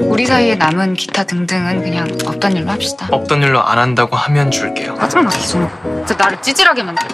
우리 사이에 남은 기타 등등은 그냥 없던 일로 합시다. 없던 일로 안 한다고 하면 줄게요. 짜증나 기성. 진짜 나를 찌질하게 만들어.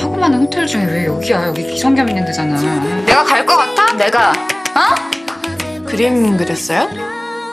하고 많은 호텔 중에 왜 여기야? 여기 기성겸 있는 데잖아. 내가 갈 것 같아? 내가. 그림 그렸어요?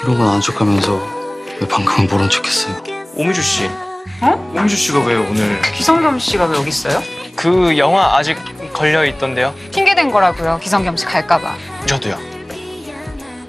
이런 건 안 척하면서 왜 방금은 모른 척했어요? 오미주 씨. 어? 오미주 씨가 왜 오늘 기성겸 씨가 왜 여기 있어요? 그 영화 아직 걸려 있던데요? 핑계댄 거라고요. 기성겸 씨 갈까봐. 저도요.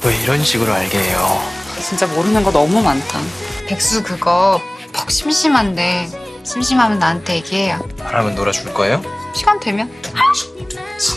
왜 이런 식으로 알게 해요? 진짜 모르는 거 너무 많다. 백수 그거 퍽 심심한데 심심하면 나한테 얘기해요. 바람은 놀아줄 거예요? 시간 되면.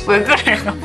왜 그래요?